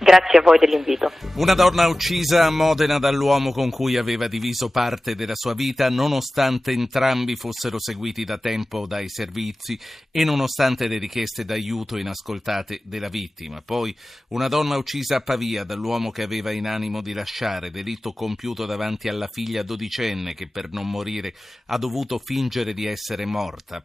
Grazie a voi dell'invito. Una donna uccisa a Modena dall'uomo con cui aveva diviso parte della sua vita, nonostante entrambi fossero seguiti da tempo dai servizi e nonostante le richieste d'aiuto inascoltate della vittima. Poi una donna uccisa a Pavia dall'uomo che aveva in animo di lasciare, delitto compiuto davanti alla figlia dodicenne che per non morire ha dovuto fingere di essere morta.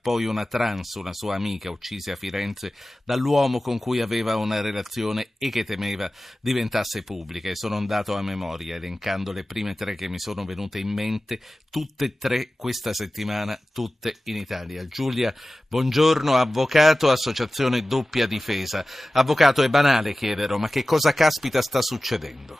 Poi una trans, una sua amica, uccisa a Firenze dall'uomo con cui aveva una relazione e che temeva iniziativa diventasse pubblica e sono andato a memoria elencando le prime tre che mi sono venute in mente, tutte e tre questa settimana, tutte in Italia. Giulia, buongiorno, avvocato, associazione doppia difesa. Avvocato, è banale chiederlo, ma che cosa caspita sta succedendo?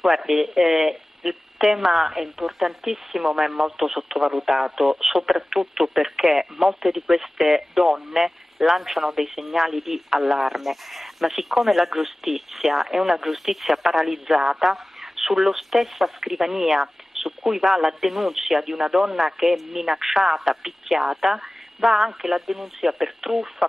Guardi, eh, il tema è importantissimo ma è molto sottovalutato, soprattutto perché molte di queste donne lanciano dei segnali di allarme, ma siccome la giustizia è una giustizia paralizzata, sulla stessa scrivania su cui va la denunzia di una donna che è minacciata, picchiata, va anche la denunzia per truffa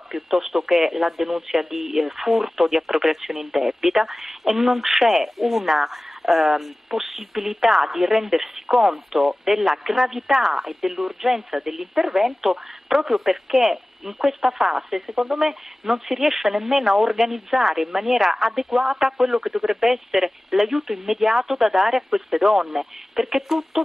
piuttosto che la denunzia di eh, furto, di appropriazione indebita e non c'è una eh, possibilità di rendersi conto della gravità e dell'urgenza dell'intervento proprio perché in questa fase, secondo me, non si riesce nemmeno a organizzare in maniera adeguata quello che dovrebbe essere l'aiuto immediato da dare a queste donne, perché tutto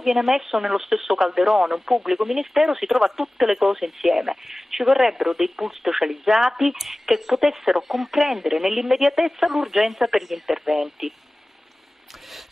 viene messo nello stesso calderone, un pubblico ministero si trova tutte le cose insieme. Ci vorrebbero dei pool specializzati che potessero comprendere nell'immediatezza l'urgenza per gli interventi.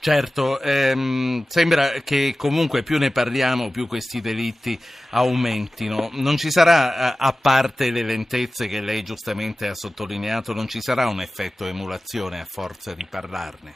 Certo, ehm, sembra che comunque più ne parliamo, più questi delitti aumentino. Non ci sarà, a parte le lentezze che lei giustamente ha sottolineato, non ci sarà un effetto emulazione a forza di parlarne?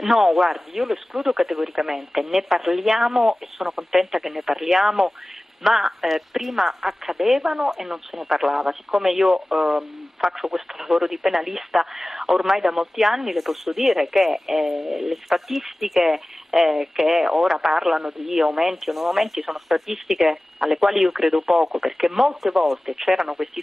No, guardi, io lo escludo categoricamente, ne parliamo e sono contenta che ne parliamo ma eh, prima accadevano e non se ne parlava. Siccome io eh, faccio questo lavoro di penalista ormai da molti anni, le posso dire che eh, le statistiche eh, che ora parlano di aumenti o non aumenti sono statistiche alle quali io credo poco, perché molte volte c'erano questi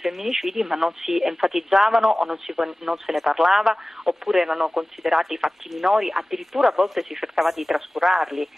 femminicidi ma non si enfatizzavano o non, si, non se ne parlava, oppure erano considerati fatti minori, addirittura a volte si cercava di trascurarli.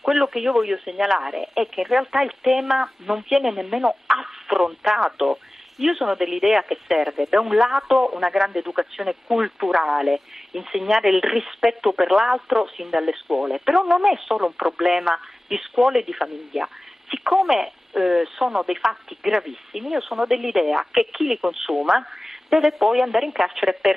Quello che io voglio segnalare è che in realtà il tema non viene nemmeno affrontato. Io sono dell'idea che serve da un lato una grande educazione culturale, insegnare il rispetto per l'altro sin dalle scuole, però non è solo un problema di scuole e di famiglia. Siccome eh, sono dei fatti gravissimi, io sono dell'idea che chi li consuma deve poi andare in carcere per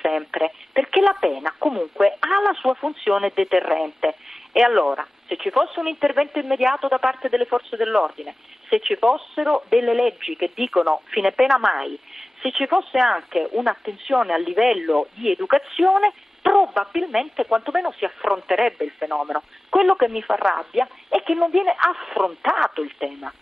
sempre, perché la pena comunque ha la sua funzione deterrente. E allora, se ci fosse un intervento immediato da parte delle forze dell'ordine, se ci fossero delle leggi che dicono fine pena mai, se ci fosse anche un'attenzione a livello di educazione, probabilmente quantomeno si affronterebbe il fenomeno. Quello che mi fa rabbia è che non viene affrontato il tema.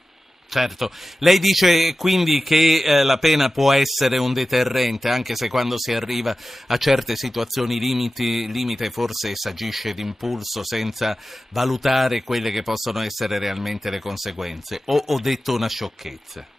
Certo, lei dice quindi che eh, la pena può essere un deterrente, anche se quando si arriva a certe situazioni limiti, limite forse si agisce d'impulso senza valutare quelle che possono essere realmente le conseguenze. O ho detto una sciocchezza?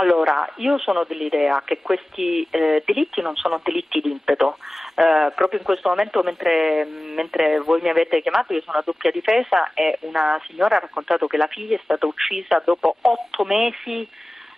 Allora, io sono dell'idea che questi eh, delitti non sono delitti di impeto. Eh, proprio in questo momento, mentre, mentre, voi mi avete chiamato, io sono a doppia difesa e una signora ha raccontato che la figlia è stata uccisa dopo otto mesi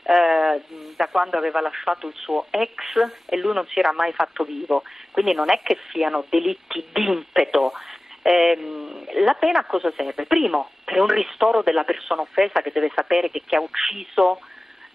eh, da quando aveva lasciato il suo ex e lui non si era mai fatto vivo. Quindi non è che siano delitti di impeto. Eh, la pena a cosa serve? Primo, per un ristoro della persona offesa che deve sapere che chi ha ucciso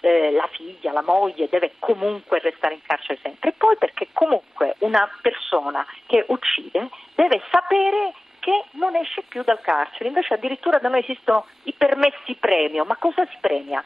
eh, la figlia, la moglie deve comunque restare in carcere sempre. E poi perché comunque una persona che uccide deve sapere che non esce più dal carcere. Invece addirittura da noi esistono i permessi premio. Ma cosa si premia?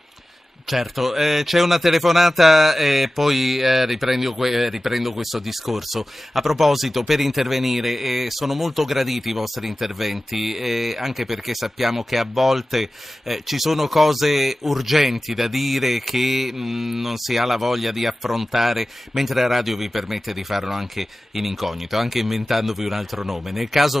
Certo, eh, c'è una telefonata e poi eh, riprendo, eh, riprendo, questo discorso. A proposito, per intervenire, eh, sono molto graditi i vostri interventi, anche perché sappiamo che a volte eh, ci sono cose urgenti da dire che mh, mm, non si ha la voglia di affrontare, mentre la radio vi permette di farlo anche in incognito, anche inventandovi un altro nome. Nel caso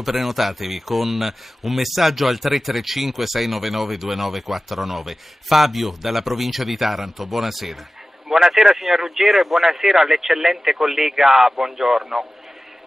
prenotatevi con un messaggio al 335 699 2949. Fabio, dalla provincia provincia di Taranto. Buonasera. Buonasera signor Ruggero e buonasera all'eccellente collega Buongiorno.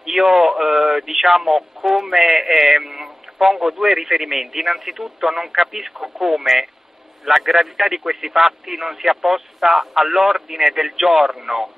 Io eh, diciamo come ehm, pongo due riferimenti. Innanzitutto non capisco come la gravità di questi fatti non sia posta all'ordine del giorno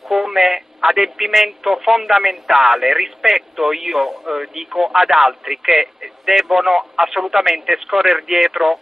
come adempimento fondamentale rispetto, io eh, dico, ad altri che devono assolutamente scorrere dietro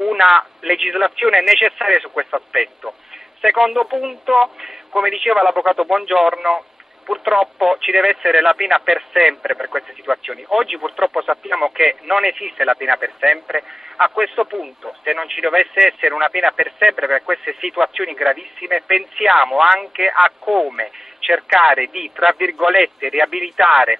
una legislazione necessaria su questo aspetto. Secondo punto, come diceva l'avvocato Buongiorno, purtroppo ci deve essere la pena per sempre per queste situazioni. Oggi purtroppo sappiamo che non esiste la pena per sempre. A questo punto, se non ci dovesse essere una pena per sempre per queste situazioni gravissime, pensiamo anche a come cercare di, tra virgolette, riabilitare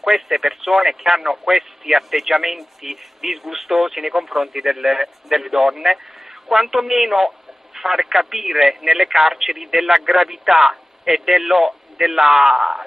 queste persone che hanno questi atteggiamenti disgustosi nei confronti delle, delle donne, quantomeno far capire nelle carceri della gravità e dello, della,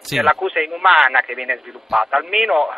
sì. dell'accusa inumana che viene sviluppata, almeno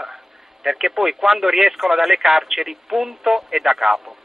perché poi quando riescono dalle carceri punto e da capo.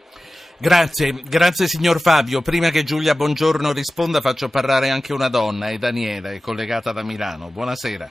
Grazie, grazie signor Fabio. Prima che Giulia Buongiorno risponda faccio parlare anche una donna, è Daniela, è collegata da Milano. Buonasera.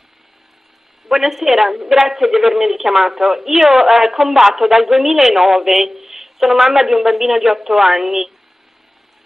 Buonasera, grazie di avermi richiamato. Io eh, combatto dal 2009, sono mamma di un bambino di 8 anni.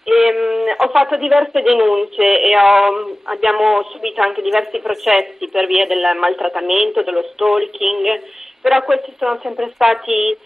E, um, ho fatto diverse denunce e ho, abbiamo subito anche diversi processi per via del maltrattamento, dello stalking, però questi sono sempre stati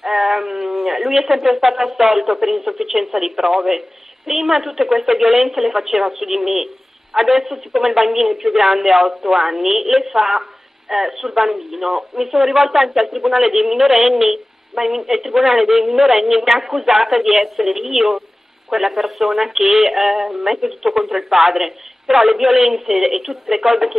Um, lui è sempre stato assolto per insufficienza di prove. Prima tutte queste violenze le faceva su di me, adesso siccome il bambino è più grande, ha 8 anni, le fa eh, sul bambino. Mi sono rivolta anche al Tribunale dei minorenni, ma il, il Tribunale dei minorenni mi ha accusata di essere io quella persona che eh, mette tutto contro il padre. Però le violenze e tutte le cose che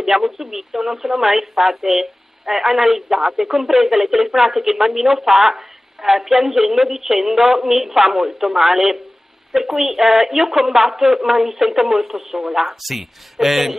abbiamo subito non sono mai state eh, analizzate, comprese le telefonate che il bambino fa eh, piangendo dicendo mi fa molto male. Per cui eh, io combatto ma mi sento molto sola. Sì, eh,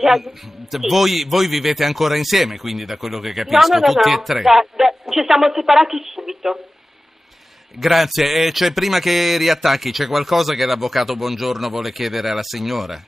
sì. Voi, voi, vivete ancora insieme quindi da quello che capisco, no, no, tutti no, e tre? Da, da, ci siamo separati subito. Grazie, e cioè, prima che riattacchi c'è qualcosa che l'avvocato Buongiorno vuole chiedere alla signora?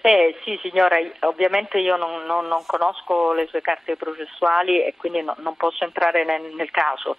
Eh, sì signora, ovviamente io non, non, non, conosco le sue carte processuali e quindi no, non posso entrare nel, nel caso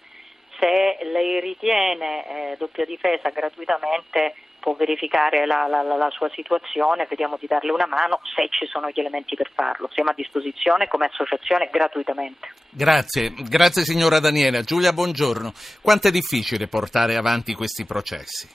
se lei ritiene eh, doppia difesa gratuitamente può verificare la, la, la, sua situazione, vediamo di darle una mano se ci sono gli elementi per farlo. Siamo a disposizione come associazione gratuitamente. Grazie, grazie signora Daniela. Giulia, buongiorno. Quanto è difficile portare avanti questi processi?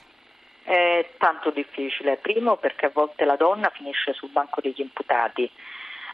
È tanto difficile. Primo perché a volte la donna finisce sul banco degli imputati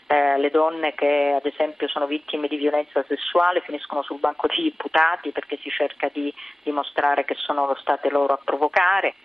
eh, le donne che ad esempio sono vittime di violenza sessuale finiscono sul banco degli imputati perché si cerca di dimostrare che sono state loro a provocare.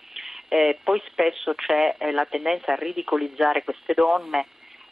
Eh, poi spesso c'è eh, la tendenza a ridicolizzare queste donne,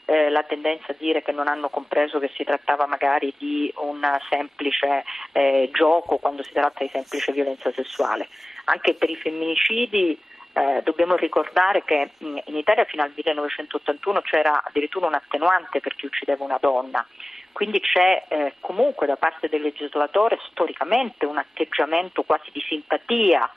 eh, la tendenza a dire che non hanno compreso che si trattava magari di un semplice eh, gioco quando si tratta di semplice violenza sessuale. Anche per i femminicidi eh, dobbiamo ricordare che in Italia fino al 1981 c'era addirittura un attenuante per chi uccideva una donna, quindi c'è eh, comunque da parte del legislatore storicamente un atteggiamento quasi di simpatia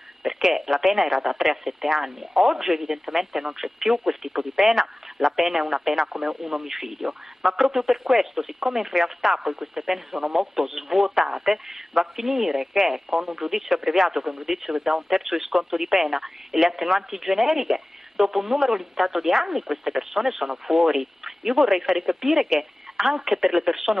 perché la pena era da 3 a 7 anni. Oggi evidentemente non c'è più questo tipo di pena, la pena è una pena come un omicidio, ma proprio per questo, siccome in realtà poi queste pene sono molto svuotate, va a finire che con un giudizio abbreviato, è un giudizio che dà un terzo di sconto di pena e le attenuanti generiche, dopo un numero limitato di anni queste persone sono fuori. Io vorrei fare capire che anche per le persone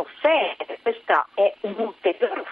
offese questa è un'ulteriore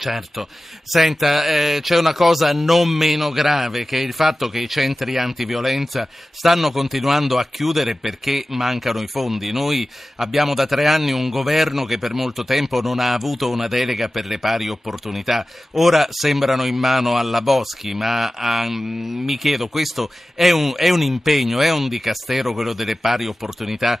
Certo, senta, eh, c'è una cosa non meno grave che è il fatto che i centri antiviolenza stanno continuando a chiudere perché mancano i fondi. Noi abbiamo da tre anni un governo che per molto tempo non ha avuto una delega per le pari opportunità. Ora sembrano in mano alla Boschi, ma ah, mi chiedo, questo è un, è un impegno, è un dicastero quello delle pari opportunità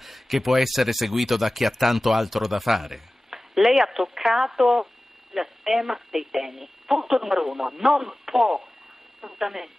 che può essere seguito da chi ha tanto altro da fare? Lei ha toccato il tema dei temi. Punto numero uno, non può assolutamente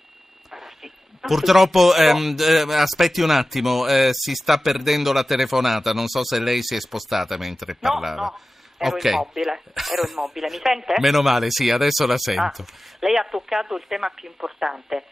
Purtroppo, ehm, eh, aspetti un attimo, eh, si sta perdendo la telefonata, non so se lei si è spostata mentre no, parlava. No, ero okay. immobile, ero immobile, mi sente? Meno male, sì, adesso la sento. Ah, lei ha toccato il tema più importante,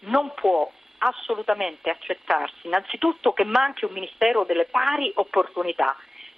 non può assolutamente accettarsi innanzitutto che manchi un Ministero delle pari opportunità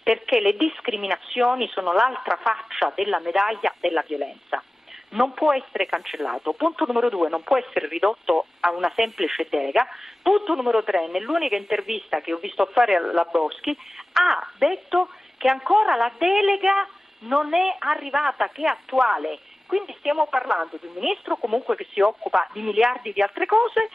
perché le discriminazioni sono l'altra faccia della medaglia della violenza. Non può essere cancellato. Punto numero due, non può essere ridotto a una semplice delega. Punto numero tre, nell'unica intervista che ho visto fare alla Boschi, ha detto che ancora la delega non è arrivata, che è attuale. Quindi stiamo parlando di un ministro comunque che si occupa di miliardi di altre cose,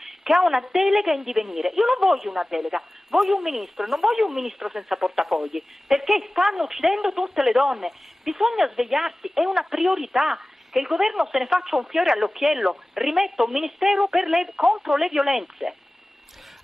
che ha una delega in divenire. Io non voglio una delega, voglio un ministro, non voglio un ministro senza portafogli, perché stanno uccidendo tutte le donne. Bisogna svegliarsi, è una priorità che il governo se ne faccia un fiore all'occhiello, rimetta un ministero le, contro le violenze.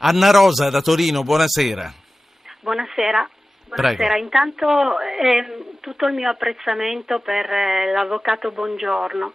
Anna Rosa da Torino, buonasera. Buonasera. Buonasera, Prego. intanto eh, tutto il mio apprezzamento per eh, l'avvocato Buongiorno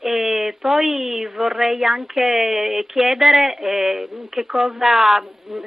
e poi vorrei anche chiedere eh, cosa,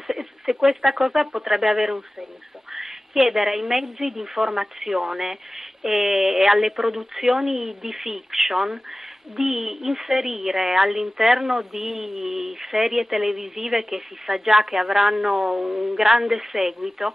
se, se, questa cosa potrebbe avere un senso. Chiedere ai mezzi di informazione e alle produzioni di fiction di inserire all'interno di serie televisive che si sa già che avranno un grande seguito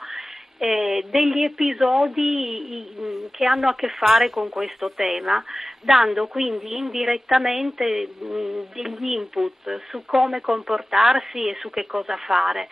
eh, degli episodi che hanno a che fare con questo tema, dando quindi indirettamente mh, degli input su come comportarsi e su che cosa fare.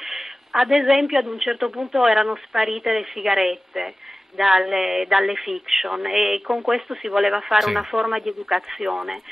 Ad esempio ad un certo punto erano sparite le sigarette. Dalle, dalle, fiction e con questo si voleva fare sì. una forma di educazione.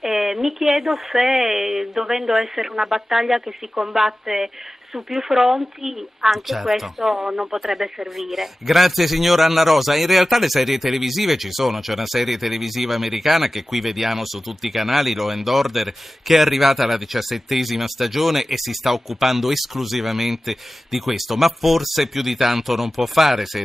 Eh, mi chiedo se, dovendo essere una battaglia che si combatte su più fronti anche certo. questo non potrebbe servire. Grazie signora Anna Rosa. In realtà le serie televisive ci sono, c'è una serie televisiva americana che qui vediamo su tutti i canali, Law and Order, che è arrivata alla diciassettesima stagione e si sta occupando esclusivamente di questo, ma forse più di tanto non può fare se i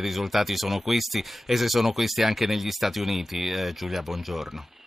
risultati sono questi e se sono questi anche negli Stati Uniti. Eh, Giulia, buongiorno.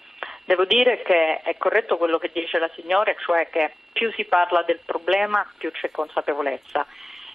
Devo dire che è corretto quello che dice la signora, cioè che più si parla del problema più c'è consapevolezza.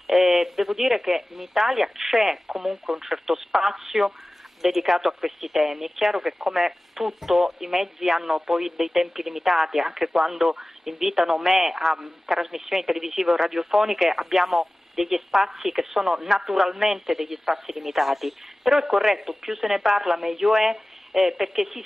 Eh, devo dire che in Italia c'è comunque un certo spazio dedicato a questi temi. È chiaro che come tutto i mezzi hanno poi dei tempi limitati, anche quando invitano me a trasmissioni televisive o radiofoniche abbiamo degli spazi che sono naturalmente degli spazi limitati, però è corretto, più se ne parla meglio è eh, perché si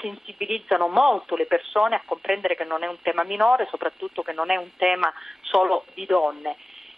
sensibilizzano molto le persone a comprendere che non è un tema minore, soprattutto che non è un tema solo di donne.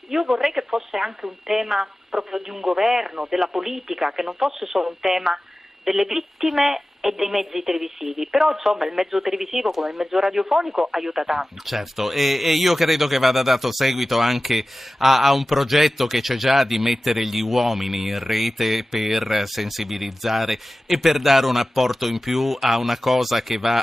Io vorrei che fosse anche un tema proprio di un governo, della politica, che non fosse solo un tema delle vittime e dei mezzi televisivi, però insomma il mezzo televisivo come il mezzo radiofonico aiuta tanto. Certo, e, e io credo che vada dato seguito anche a, a, un progetto che c'è già di mettere gli uomini in rete per sensibilizzare e per dare un apporto in più a una cosa che va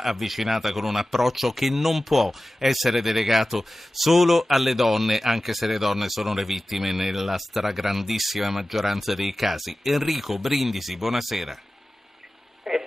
avvicinata con un approccio che non può essere delegato solo alle donne, anche se le donne sono le vittime nella stragrandissima maggioranza dei casi. Enrico Brindisi, buonasera.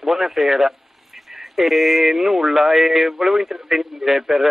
Eh, buonasera. Eh, nulla, eh, volevo intervenire per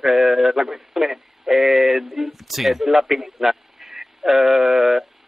eh, la questione eh, di, sì. Eh, della pena.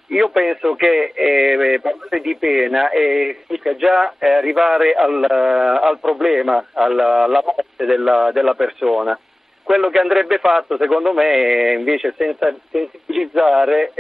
io penso che parlare di pena significa già arrivare al, al problema, alla, alla morte della, della, persona. Quello che andrebbe fatto, secondo me, è invece senza sensibilizzare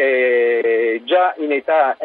già in età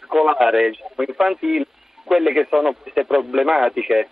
scolare, diciamo, infantile, quelle che sono queste problematiche,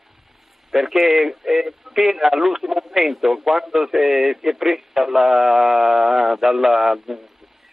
perché eh, appena all'ultimo momento, quando si è presa dalla, dalla,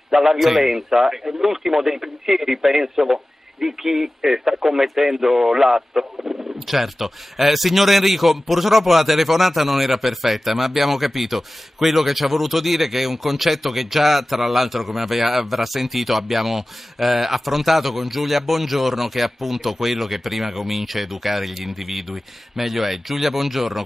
dalla violenza, sì. è l'ultimo dei pensieri, penso, di chi eh, sta commettendo l'atto. Certo. Eh, signor Enrico, purtroppo la telefonata non era perfetta, ma abbiamo capito quello che ci ha voluto dire, che è un concetto che già, tra l'altro, come avrà sentito, abbiamo eh, affrontato con Giulia Buongiorno, che è appunto quello che prima comincia a educare gli individui. Meglio è. Giulia Buongiorno,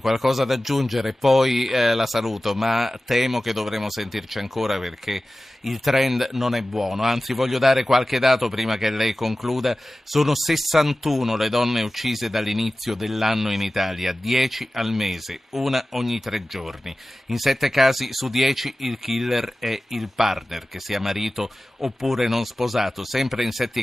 qualcosa da aggiungere, poi eh, la saluto, ma temo che dovremo sentirci ancora perché il trend non è buono. Anzi, voglio dare qualche dato prima che lei concluda. Sono 61 le donne uccise dall'inizio dell'anno in Italia, 10 al mese, una ogni tre giorni. In sette casi su 10 il killer è il partner, che sia marito oppure non sposato. Sempre in sette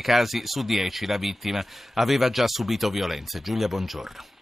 casi su 10 la vittima aveva già subito violenze. Giulia, buongiorno.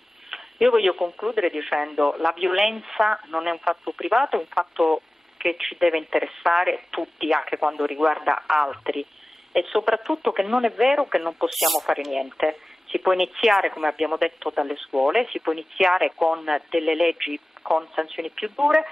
Io voglio concludere dicendo che la violenza non è un fatto privato, è un fatto che ci deve interessare tutti, anche quando riguarda altri e soprattutto che non è vero che non possiamo fare niente. Si può iniziare, come abbiamo detto, dalle scuole, si può iniziare con delle leggi con sanzioni più dure,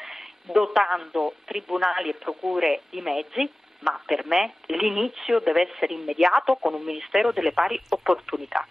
dotando tribunali e procure di mezzi, ma per me l'inizio deve essere immediato con un Ministero delle pari opportunità.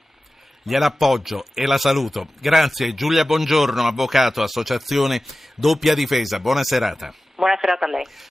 Gliela appoggio e la saluto. Grazie Giulia Buongiorno, avvocato, Associazione Doppia Difesa. Buona serata. Buona serata a lei.